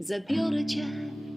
Zabiorę cię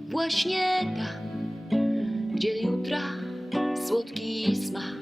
właśnie tam, gdzie jutra słodki smak.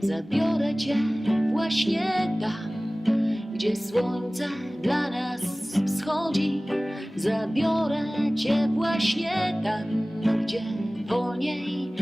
Zabiorę cię właśnie tam, gdzie słońce dla nas wschodzi. Zabiorę cię właśnie tam, gdzie wolniej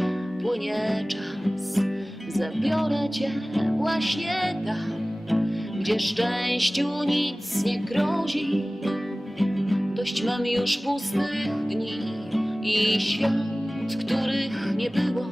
płynie czas. Zabiorę cię właśnie tam, gdzie szczęściu nic nie grozi. Dość mam już pustych dni i świąt, których nie było.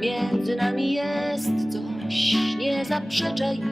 Między nami jest coś, nie zaprzeczaj mi.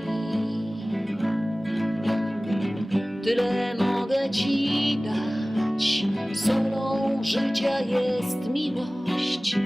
Tyle mogę ci dać, solą życia jest miłość.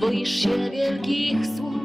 Boisz się wielkich słów,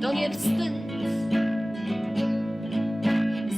to nie wstyd.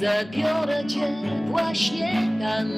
Zabiorę cię właśnie tam,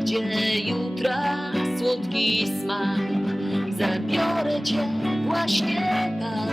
gdzie jutra słodki smak. Zabiorę cię właśnie tam,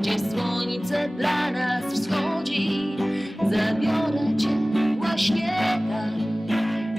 gdzie słońce dla nas wschodzi. Zabiorę cię właśnie tam,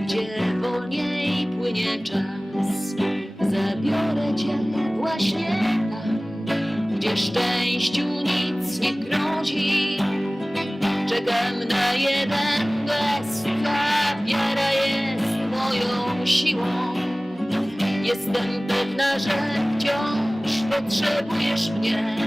gdzie wolniej płynie czas. Zabiorę cię właśnie tam, gdzie szczęściu nic nie grozi. Czekam na jeden Jestem pewna, że wciąż potrzebujesz mnie.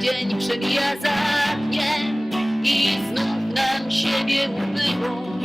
Dzień przemija za dniem i znów nam siebie ubyło.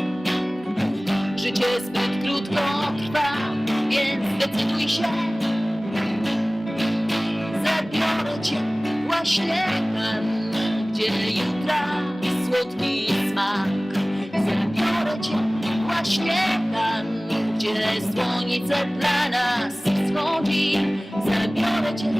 Życie zbyt krótko trwa, więc decyduj się. Zabiorę cię właśnie tam, gdzie jutra słodki smak. Zabiorę cię właśnie gdzie słońce dla nas wschodzi. Zabiorę cię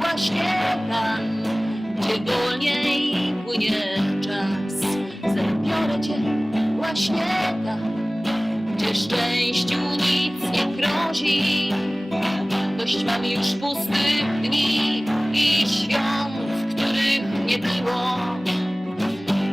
właśnie tam, gdzie wolniej płynie czas. Zabiorę cię właśnie tam, gdzie szczęściu nic nie grozi. Dość mam już pustych dni i świąt, których nie było.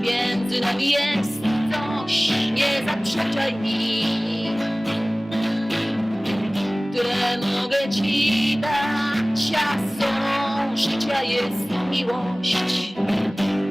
Między nami jest coś, nie zaprzeczaj mi. Mogę ci dać, a solą życia jest miłość.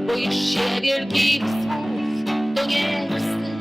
Boisz się wielkich słów, to nie wstyd.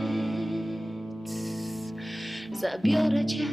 Zabiorę cię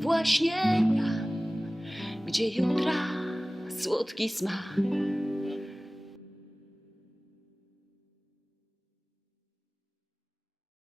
właśnie tam, gdzie jutra słodki smak.